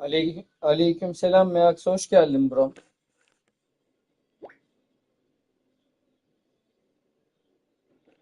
Aleyküm, aleyküm selam Meaks hoş geldin bro.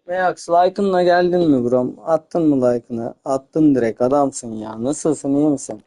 Meaks like'ınla geldin mi bro? Attın mı like'ını? Attın direkt adamsın ya. Nasılsın iyi misin?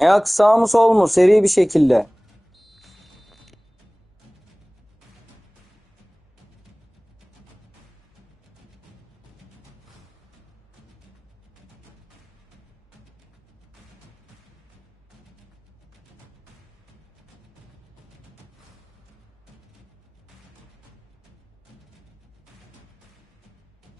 Meaks sağ mı sol mu? Seri bir şekilde.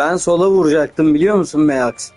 Ben sola vuracaktım biliyor musun Meaks?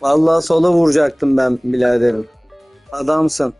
Vallahi sola vuracaktım ben biraderim. Adamsın.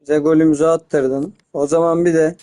Bize golümüzü attırdın. O zaman bir de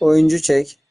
oyuncu çek.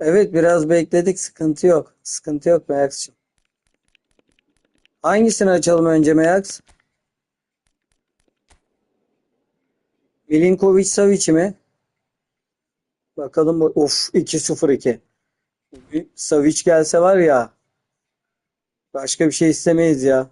Evet biraz bekledik sıkıntı yok. Sıkıntı yok Meyaks'cığım. Hangisini açalım önce Meyaks? Milinkovic Savic mi? Bakalım of 2-0-2. Bir Savic gelse var ya başka bir şey istemeyiz ya.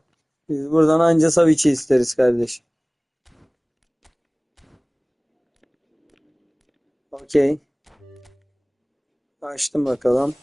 Biz buradan anca Savic'i isteriz kardeş. Okey. Açtım bakalım.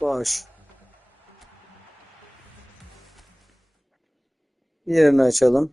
Boş. Diğerini açalım.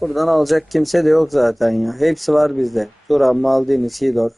Buradan alacak kimse de yok zaten ya. Hepsi var bizde. Turan, Maldini, Sidor.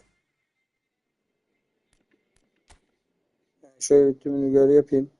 Şöyle tümünü gör yapayım.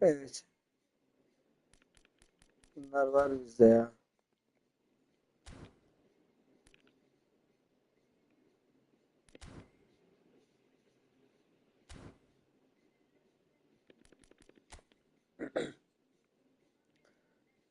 Evet. Bunlar var bizde ya.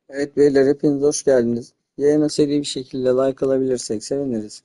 Evet beyler hepiniz hoş geldiniz. Yayına seri bir şekilde like alabilirsek seviniriz.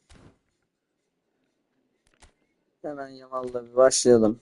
Hemen Yamal'la bir başlayalım.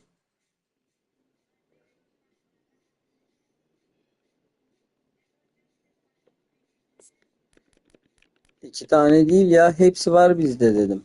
İki tane değil ya hepsi var bizde dedim.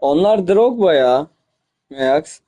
Onlar Drogba ya. Ajax.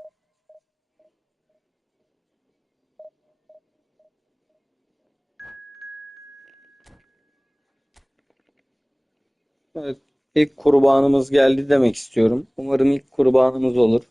Evet, ilk kurbanımız geldi demek istiyorum. Umarım ilk kurbanımız olur.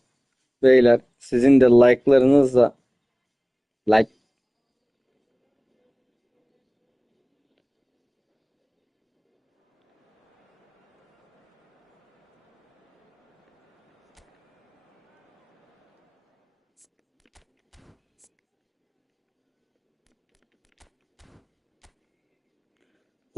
Beyler sizin de like'larınızla like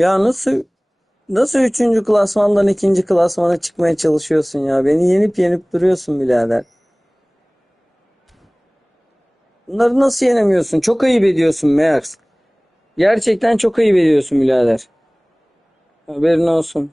ya nasıl nasıl üçüncü klasmandan ikinci klasmana çıkmaya çalışıyorsun ya? Beni yenip yenip duruyorsun birader. Bunları nasıl yenemiyorsun? Çok ayıp ediyorsun Meax. Gerçekten çok ayıp ediyorsun birader. Haberin olsun.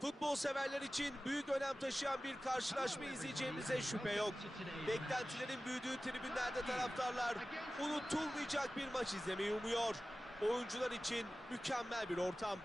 Futbol severler için büyük önem taşıyan bir karşılaşma izleyeceğimize şüphe yok. Beklentilerin büyüdüğü tribünlerde taraftarlar unutulmayacak bir maç izlemeyi umuyor. Oyuncular için mükemmel bir ortam.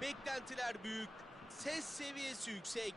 Beklentiler büyük, ses seviyesi yüksek.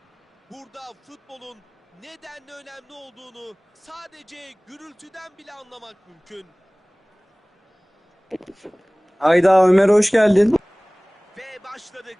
Burada futbolun nedenle önemli olduğunu sadece gürültüden bile anlamak mümkün. Hayda Ömer hoş geldin. Ve başladık.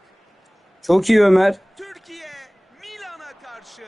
Çok iyi Ömer. Türkiye Milan'a karşı.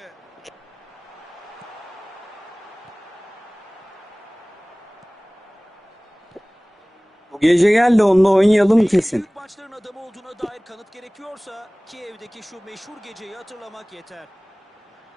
Bu gece gel de onunla oynayalım kesin. Büyük maçların adamı olduğuna dair kanıt gerekiyorsa Kiev'deki şu meşhur geceyi hatırlamak yeter.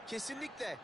Kesinlikle.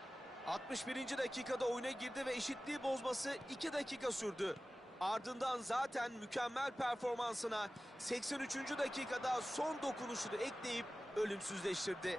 61. dakikada oyuna girdi ve eşitliği bozması 2 dakika sürdü. Ardından zaten mükemmel performansına 83. dakikada son dokunuşunu ekleyip ölümsüzleştirdi.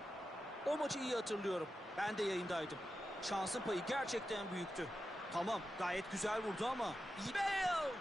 O maçı iyi hatırlıyorum. Ben de yayındaydım. Şansın payı gerçekten büyüktü. Tamam gayet güzel vurdu ama Bale!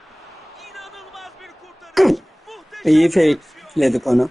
İnanılmaz bir kurtarış. İyi fakeledik onu.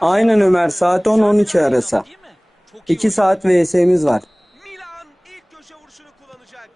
Aynen Ömer saat 10-12 arası. değil mi? Çok iyi 2 oynadı. saat VS'miz var. Milan ilk köşe vuruşunu kullanacak.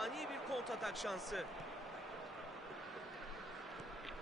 Ani bir kontratak şansı.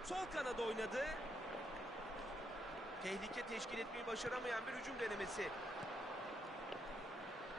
Sol kanada oynadı. Tehlike teşkil etmeyi başaramayan bir hücum denemesi.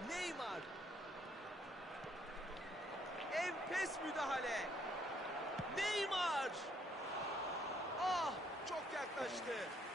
Neymar. Enfes müdahale. Neymar. Ah çok yaklaştı.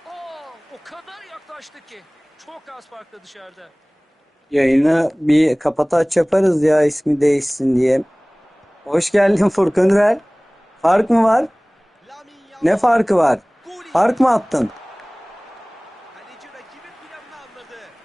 Aa, o kadar yaklaştı ki. Çok az farklı dışarıda. Yayını bir kapata aç yaparız ya ismi değişsin diye. Hoş geldin Furkan Ürel. Fark mı var? Ne farkı var? Fark mı attın?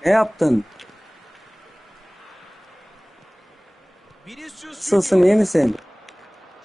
Ne yaptın? Nasılsın iyi misin?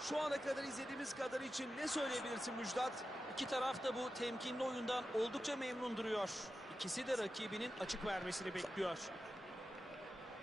Şu ana kadar izlediğimiz kadar için ne söyleyebilirsin Müjdat? İki taraf da bu temkinli oyundan oldukça memnun duruyor. İkisi de rakibinin açık vermesini bekliyor.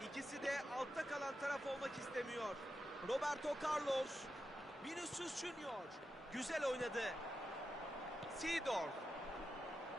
İkisi de altta kalan taraf olmak istemiyor. Roberto Carlos, Vinicius Junior. Güzel oynadı. Seedorf.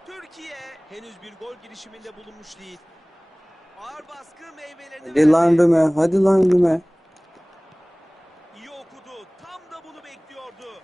Türkiye henüz bir gol girişiminde bulunmuş değil. Ağır baskı meyvelerini Hadi lan. Rüme, hadi lan Rüme. İyi okudu. Tam da bunu bekliyordu.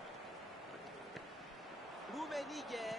Rumenige.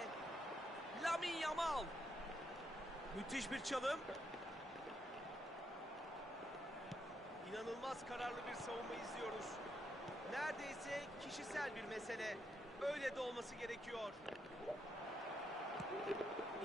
Lamin Yamal. Müthiş bir çalım. İnanılmaz kararlı bir savunma izliyoruz. Neredeyse kişisel bir mesele. Öyle de olması gerekiyor.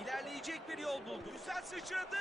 İlerleyecek bir yol buldu. Güzel sıçradı.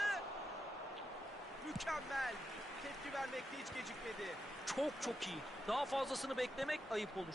Mükemmel. Tepki vermekte hiç gecikmedi. Çok çok iyi. Daha fazlasını beklemek ayıp olur.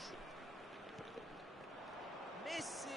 Messi.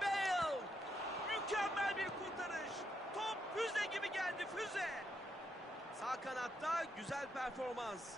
Bale. Mükemmel bir kurtarış. Top füze gibi geldi füze. Sağ kanatta güzel performans.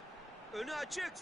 Önü açık.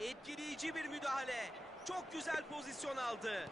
Etkileyici bir müdahale. Çok güzel pozisyon aldı.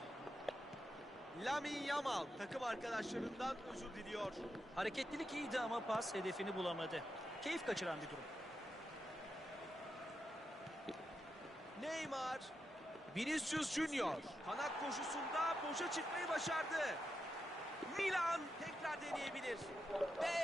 Lamine Yamal takım arkadaşlarından özür diliyor. Hareketlilik iyiydi ama pas hedefini bulamadı. Keyif kaçıran bir durum. Neymar. Vinicius Junior. Kanat koşusunda boşa çıkmayı başardı. Milan tekrar deneyebilir. Bale.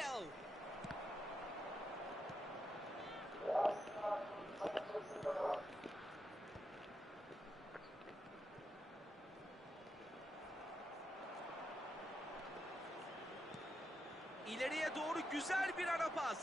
İleriye doğru güzel bir ara pas.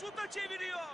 Şuta çeviriyor.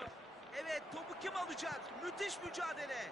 Evet topu kim alacak? Müthiş mücadele.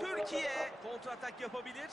Türkiye kontratak yapabilir.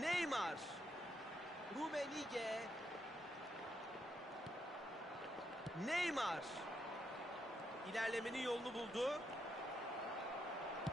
Neymar. Rumenige. Neymar. İlerlemenin yolunu buldu.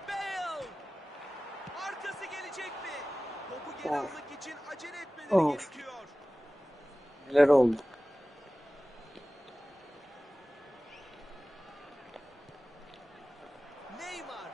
Bale. Arkası gelecek mi? Topu geri Of. almak için acele etmeleri Of. gerekiyor. Neler oldu? Neymar.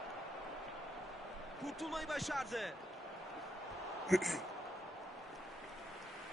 Kurtulmayı başardı.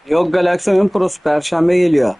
Yok Galaxy Oyun Pro'su Perşembe geliyor.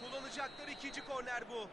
Kullanacakları ikinci korner bu.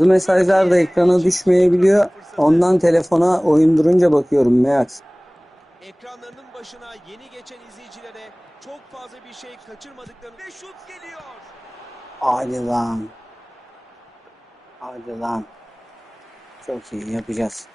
Bazı mesajlar da ekrana düşmeyebiliyor. Ondan telefona oyun durunca bakıyorum Meax. Ekranlarının başına yeni geçen izleyicilere çok fazla bir şey kaçırmadıklarını ve şut geliyor. Hadi lan. Hadi lan. Çok iyi yapacağız.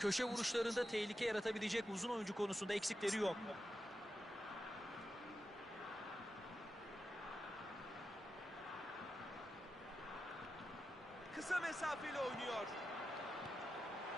Köşe vuruşlarında tehlike yaratabilecek uzun oyuncu konusunda eksikleri yok.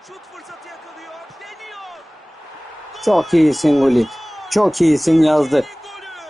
Şut fırsatı yakalıyor. Deniyor. Çok iyisin Gullit. Çok iyisin yazdık. Golü.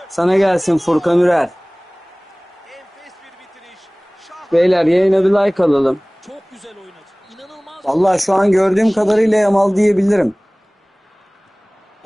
Sana gelsin Furkan Ürer. Enfes bir bitiriş. Şah. Beyler yayına bir like alalım. Çok güzel oynadı. İnanılmaz. Vallahi şu an gördüğüm kadarıyla Yamal diyebilirim.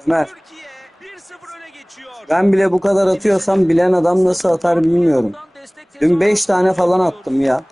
Ömer, Türkiye 1-0 öne geçiyor. ben bile bu kadar atıyorsam bilen adam nasıl atar bilmiyorum. Dün 5 tane falan attım ya.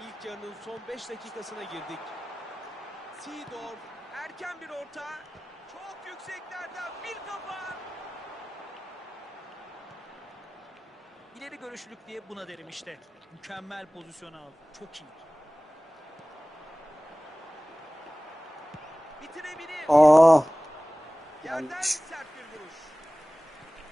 İlk yarının son 5 dakikasına girdik. Seedorf erken bir orta. Çok yükseklerden bir kafa. İleri görüşlülük diye buna derim işte. Mükemmel pozisyon aldı. Çok iyi. Bitirebilir. Aa, Yerden sert bir vuruş.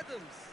Adams.